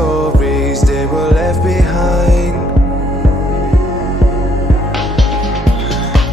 stories they were left behind.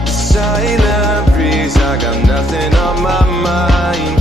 Silent breeze, I got nothing on my mind.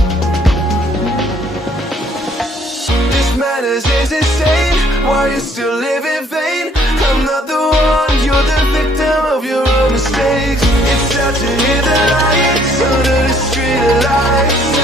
This madness is insane. Why you still live in vain? I'm not the one, you're the victim of your own mistakes. It's sad to hear the lights under the street lights,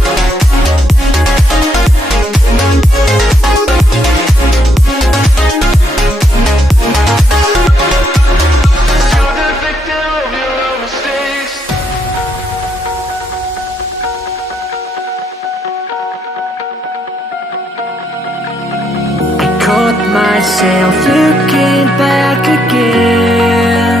myself looking back again.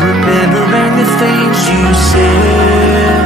Remembering the things you said.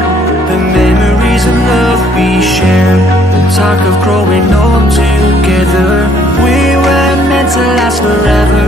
The memories of love we shared The talk of growing old together. We were meant to last forever.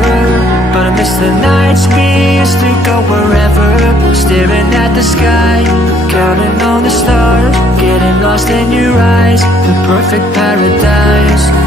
But I miss the nights we used to go wherever. Staring at the sky Counting on the stars. Getting lost in your eyes. The perfect paradise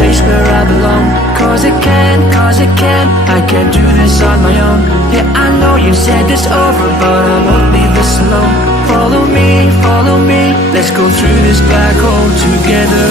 place where I belong. Cause I can, cause I can, I can't do this on my own. Yeah, I know you said it's over, but I won't leave this alone. Follow me, follow me, let's go through this black hole together.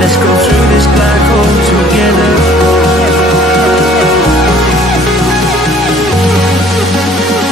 Let's go through this black hole together.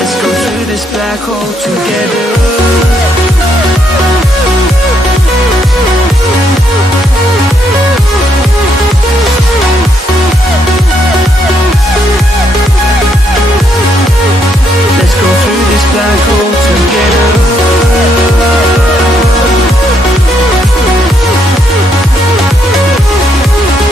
Let's go through this black hole together.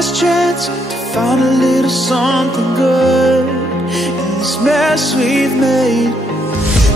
last chance to find a little something good in this mess we've made.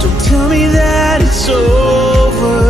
Don't tell me that it's over.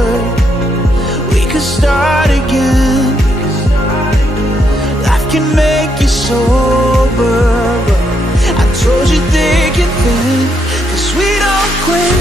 We could start again. Life can make you sober. but I told you thick and thin, cause we don't quit.